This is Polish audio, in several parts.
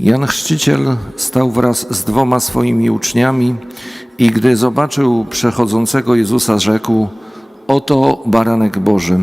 Jan Chrzciciel stał wraz z dwoma swoimi uczniami i gdy zobaczył przechodzącego Jezusa, rzekł: Oto baranek Boży.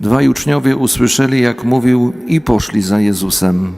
Dwaj uczniowie usłyszeli, jak mówił, i poszli za Jezusem.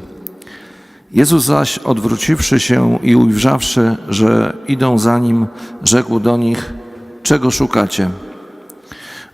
Jezus zaś, odwróciwszy się i ujrzawszy, że idą za nim, rzekł do nich: Czego szukacie?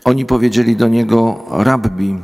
Oni powiedzieli do niego: Rabbi,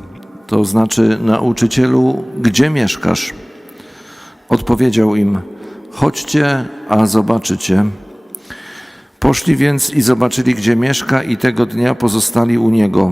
to znaczy nauczycielu, gdzie mieszkasz? Odpowiedział im: Chodźcie, a zobaczycie. Poszli więc i zobaczyli, gdzie mieszka, i tego dnia pozostali u niego.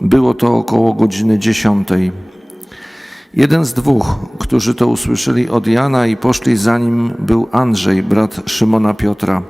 Było to około godziny dziesiątej. Jeden z dwóch, którzy to usłyszeli od Jana i poszli za nim, był Andrzej, brat Szymona Piotra.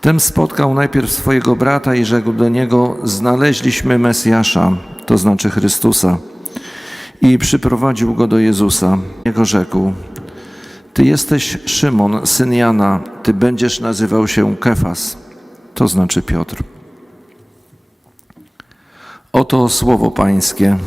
Ten spotkał najpierw swojego brata i rzekł do niego: Znaleźliśmy Mesjasza, to znaczy Chrystusa. I przyprowadził go do Jezusa. Jego rzekł: Ty jesteś Szymon, syn Jana, ty będziesz nazywał się Kefas, to znaczy Piotr. Oto słowo Pańskie.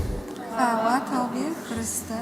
Chwała Tobie, Chryste.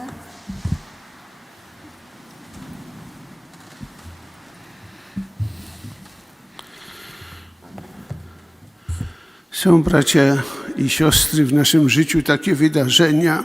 Są bracia i siostry w naszym życiu takie wydarzenia,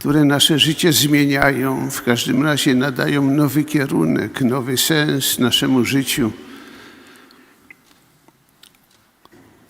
które nasze życie zmieniają, w każdym razie nadają nowy kierunek, nowy sens naszemu życiu.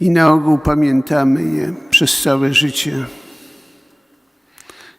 I na ogół pamiętamy je przez całe życie.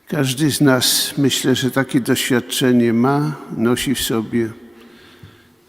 Każdy z nas myślę, że takie doświadczenie ma, nosi w sobie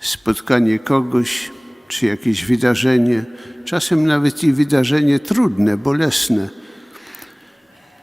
spotkanie kogoś, czy jakieś wydarzenie, czasem nawet i wydarzenie trudne, bolesne.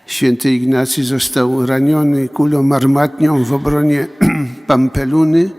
Święty Ignacy został raniony kulą armatnią w obronie Pampeluny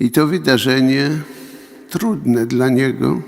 i to wydarzenie trudne dla niego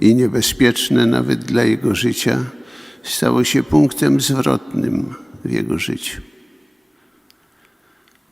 i niebezpieczne nawet dla jego życia stało się punktem zwrotnym w jego życiu.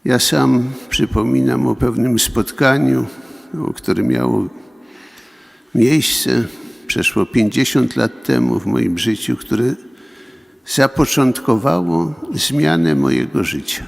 Ja sam przypominam o pewnym spotkaniu, o które miało miejsce przeszło 50 lat temu w moim życiu, które zapoczątkowało zmianę mojego życia.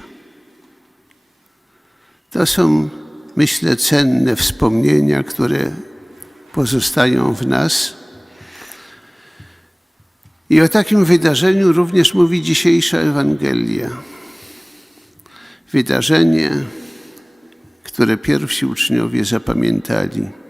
To są, myślę, cenne wspomnienia, które pozostają w nas. I o takim wydarzeniu również mówi dzisiejsza Ewangelia. Wydarzenie, które pierwsi uczniowie zapamiętali.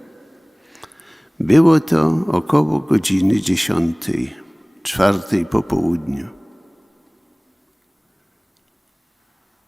Było to około godziny dziesiątej, czwartej po południu.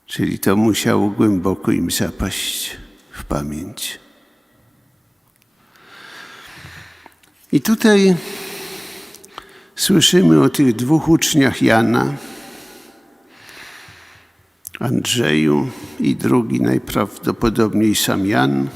Czyli to musiało głęboko im zapaść w pamięć. I tutaj słyszymy o tych dwóch uczniach Jana, Andrzeju i drugi najprawdopodobniej sam Jan.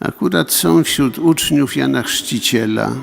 Akurat są wśród uczniów Jana Chrzciciela.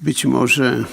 Być może,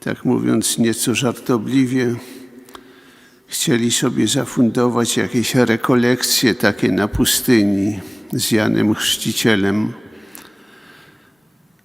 tak mówiąc nieco żartobliwie, chcieli sobie zafundować jakieś rekolekcje takie na pustyni z Janem Chrzcicielem.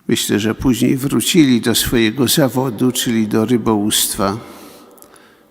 Myślę, że później wrócili do swojego zawodu, czyli do rybołówstwa.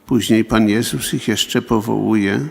Później Pan Jezus ich jeszcze powołuje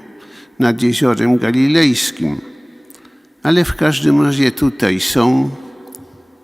nad jeziorem galilejskim. Ale w każdym razie tutaj są,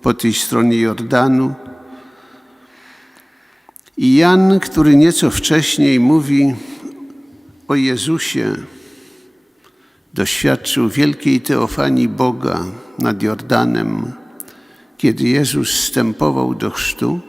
po tej stronie Jordanu. I Jan, który nieco wcześniej mówi o Jezusie, doświadczył wielkiej teofanii Boga nad Jordanem, kiedy Jezus wstępował do chrztu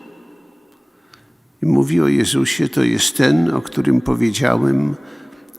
i mówi o Jezusie, to jest ten, o którym powiedziałem,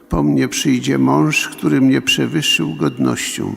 po mnie przyjdzie mąż, który mnie przewyższył godnością.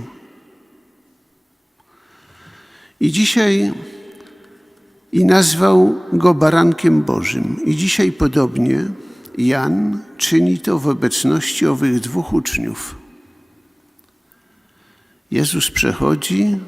I dzisiaj i nazwał go barankiem Bożym. I dzisiaj podobnie Jan czyni to w obecności owych dwóch uczniów. Jezus przechodzi,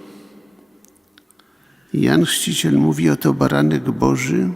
Jan Chrzciciel mówi oto baranek Boży.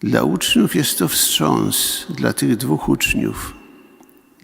Dla uczniów jest to wstrząs, dla tych dwóch uczniów,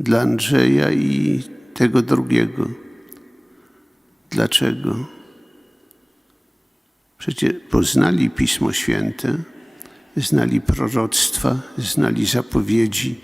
dla Andrzeja i tego drugiego. Dlaczego? Przecież poznali Pismo Święte, znali proroctwa, znali zapowiedzi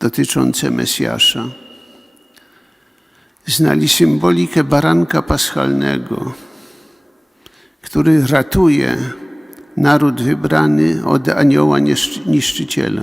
dotyczące Mesjasza. Znali symbolikę baranka paschalnego, który ratuje naród wybrany od anioła niszczy- niszczyciela.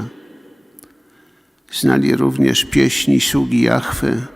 Znali również pieśni sługi Jahwe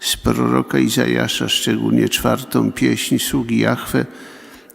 z proroka Izajasza, szczególnie czwartą pieśń sługi Jahwe,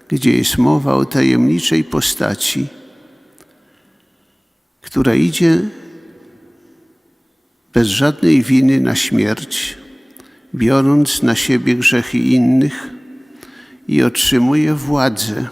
gdzie jest mowa o tajemniczej postaci, która idzie bez żadnej winy na śmierć, biorąc na siebie grzechy innych i otrzymuje władzę.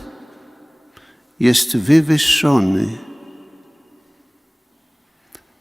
Jest wywyższony.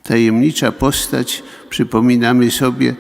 Tajemnicza postać, przypominamy sobie,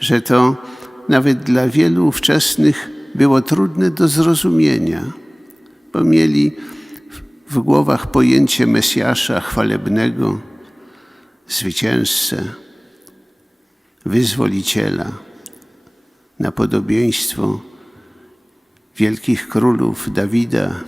że to nawet dla wielu ówczesnych było trudne do zrozumienia, bo mieli w- głowach pojęcie Mesjasza chwalebnego, zwycięzcę, wyzwoliciela, na podobieństwo wielkich królów Dawida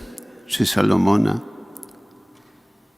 czy Salomona.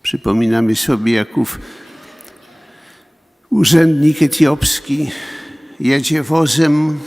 Przypominamy sobie, jak ów urzędnik etiopski jedzie wozem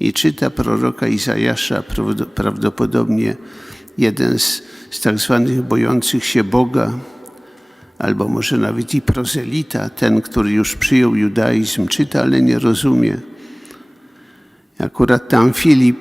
i czyta proroka Izajasza, prawdo- prawdopodobnie jeden z, z tak zwanych bojących się Boga, albo może nawet i prozelita, ten, który już przyjął judaizm, czyta, ale nie rozumie. Akurat tam Filip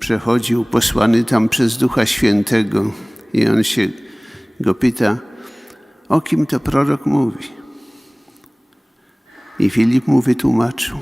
przechodził, posłany tam przez Ducha Świętego i on się go pyta, o kim to prorok mówi. I Filip mu wytłumaczył,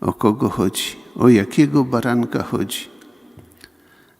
o kogo chodzi, o jakiego baranka chodzi.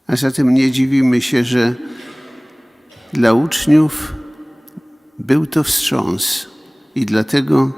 A zatem nie dziwimy się, że dla uczniów był to wstrząs i dlatego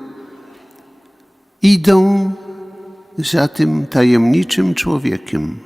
idą za tym tajemniczym człowiekiem,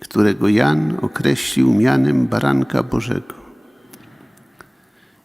którego Jan określił mianem baranka Bożego.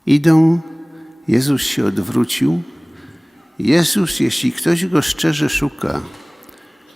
Idą, Jezus się odwrócił. Jezus, jeśli ktoś go szczerze szuka,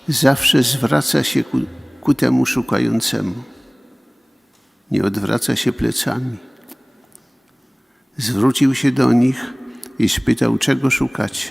zawsze zwraca się ku, ku temu szukającemu. Nie odwraca się plecami. Zwrócił się do nich i spytał, czego szukacie.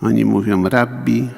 Oni mówią, rabbi,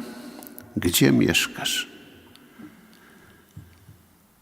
gdzie mieszkasz?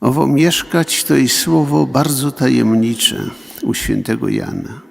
Owo mieszkać to jest słowo bardzo tajemnicze u świętego Jana.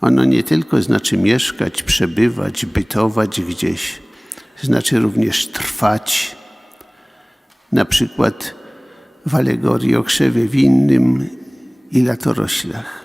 Ono nie tylko znaczy mieszkać, przebywać, bytować gdzieś, znaczy również trwać. Na przykład w alegorii o krzewie winnym i latoroślach.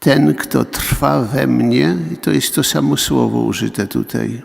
Ten, kto trwa we mnie, to jest to samo słowo użyte tutaj.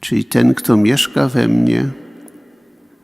Czyli ten, kto mieszka we mnie,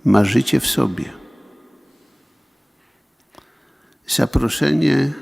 ma życie w sobie. Zaproszenie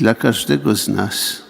dla każdego z nas,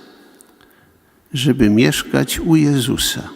żeby mieszkać u Jezusa,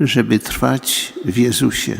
żeby trwać w Jezusie.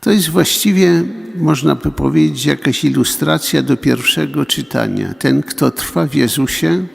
To jest właściwie, można by powiedzieć, jakaś ilustracja do pierwszego czytania. Ten, kto trwa w Jezusie,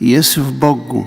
jest w Bogu,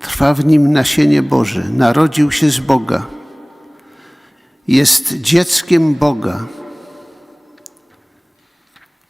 trwa w nim nasienie Boże, narodził się z Boga, jest dzieckiem Boga.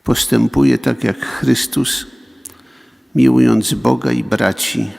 Postępuje tak jak Chrystus, miłując Boga i braci,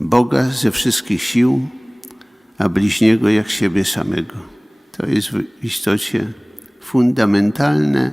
Boga ze wszystkich sił, a bliźniego jak siebie samego. To jest w istocie fundamentalne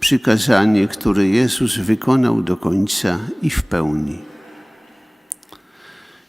przykazanie, które Jezus wykonał do końca i w pełni.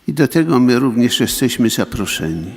I do tego my również jesteśmy zaproszeni.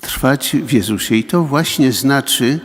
Trwać w Jezusie. I to właśnie znaczy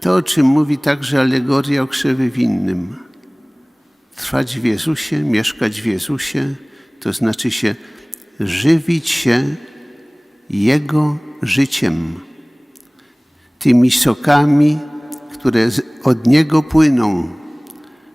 to, o czym mówi także alegoria o krzewie winnym. Trwać w Jezusie, mieszkać w Jezusie, to znaczy się żywić się Jego życiem, tymi sokami, które od Niego płyną,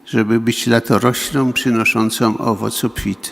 żeby być latoroślą przynoszącą owoc obfity.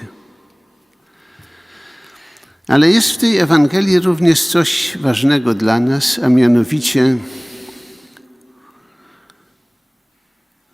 Ale jest w tej Ewangelii również coś ważnego dla nas, a mianowicie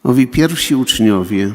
owi pierwsi uczniowie,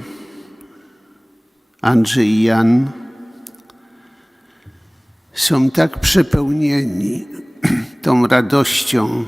Andrzej i Jan, są tak przepełnieni tą radością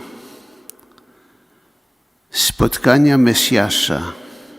spotkania Mesjasza,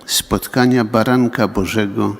spotkania Baranka Bożego,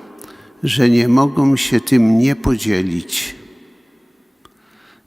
że nie mogą się tym nie podzielić.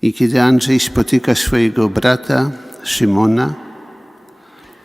I kiedy Andrzej spotyka swojego brata Szymona,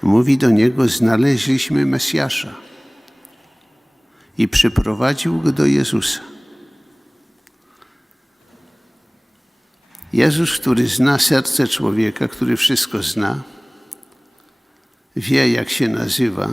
mówi do niego: Znaleźliśmy Mesjasza. I przyprowadził go do Jezusa. Jezus, który zna serce człowieka, który wszystko zna, wie, jak się nazywa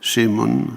Szymon.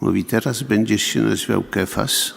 Mówi: Teraz będziesz się nazywał Kefas.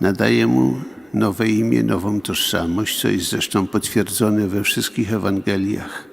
Nadaje mu nowe imię, nową tożsamość, co jest zresztą potwierdzone we wszystkich Ewangeliach.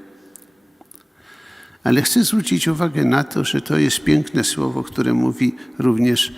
Ale chcę zwrócić uwagę na to, że to jest piękne słowo, które mówi również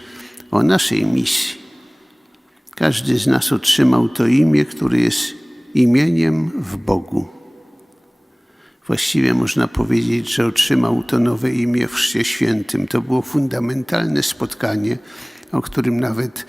o naszej misji. Każdy z nas otrzymał to imię, które jest imieniem w Bogu. Właściwie można powiedzieć, że otrzymał to nowe imię w Chrzcie Świętym. To było fundamentalne spotkanie, o którym nawet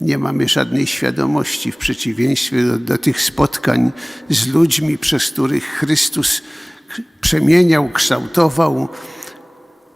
nie mamy żadnej świadomości, w przeciwieństwie do, do tych spotkań z ludźmi, przez których Chrystus przemieniał, kształtował,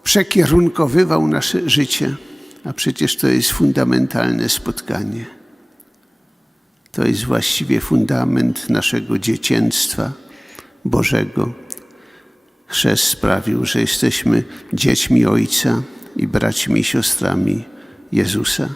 przekierunkowywał nasze życie. A przecież to jest fundamentalne spotkanie. To jest właściwie fundament naszego dziecięctwa Bożego. Chrzest sprawił, że jesteśmy dziećmi Ojca i braćmi i siostrami Jezusa.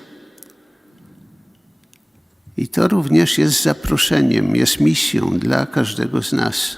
I to również jest zaproszeniem, jest misją dla każdego z nas.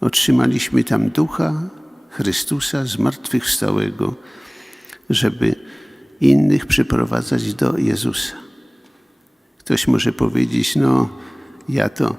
Otrzymaliśmy tam ducha Chrystusa zmartwychwstałego, żeby innych przyprowadzać do Jezusa. Ktoś może powiedzieć: No, ja to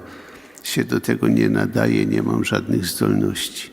się do tego nie nadaję, nie mam żadnych zdolności.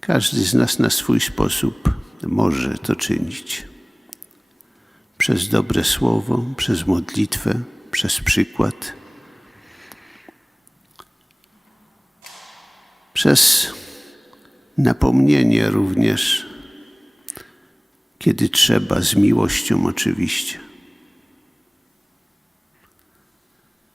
Każdy z nas na swój sposób może to czynić. Przez dobre słowo, przez modlitwę, przez przykład, przez napomnienie również, kiedy trzeba, z miłością oczywiście.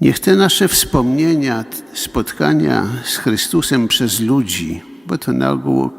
Niech te nasze wspomnienia, spotkania z Chrystusem przez ludzi, bo to na ogół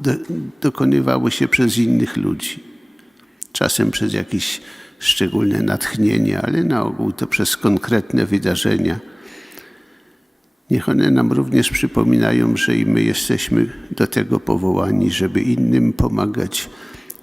do, dokonywały się przez innych ludzi, czasem przez jakieś szczególne natchnienie, ale na ogół to przez konkretne wydarzenia. Niech one nam również przypominają, że i my jesteśmy do tego powołani, żeby innym pomagać,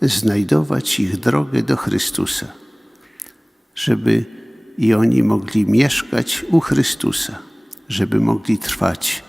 znajdować ich drogę do Chrystusa, żeby i oni mogli mieszkać u Chrystusa, żeby mogli trwać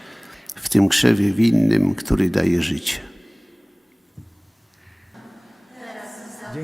w tym krzewie winnym, który daje życie.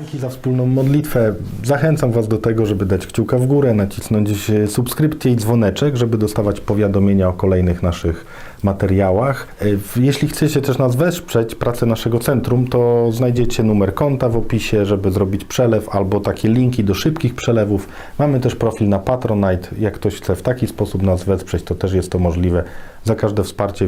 Dzięki za wspólną modlitwę. Zachęcam Was do tego, żeby dać kciuka w górę, nacisnąć e, subskrypcję i dzwoneczek, żeby dostawać powiadomienia o kolejnych naszych materiałach. E, Jeśli chcecie też nas wesprzeć, pracę naszego centrum, to znajdziecie numer konta w opisie, żeby zrobić przelew albo takie linki do szybkich przelewów. Mamy też profil na Patronite. Jak ktoś chce w taki sposób nas wesprzeć, to też jest to możliwe. Za każde wsparcie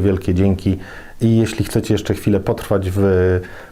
wielkie dzięki. I jeśli chcecie jeszcze chwilę potrwać w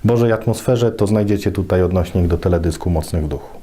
Bożej atmosferze, to znajdziecie tutaj odnośnik do teledysku Mocnych w Duchu.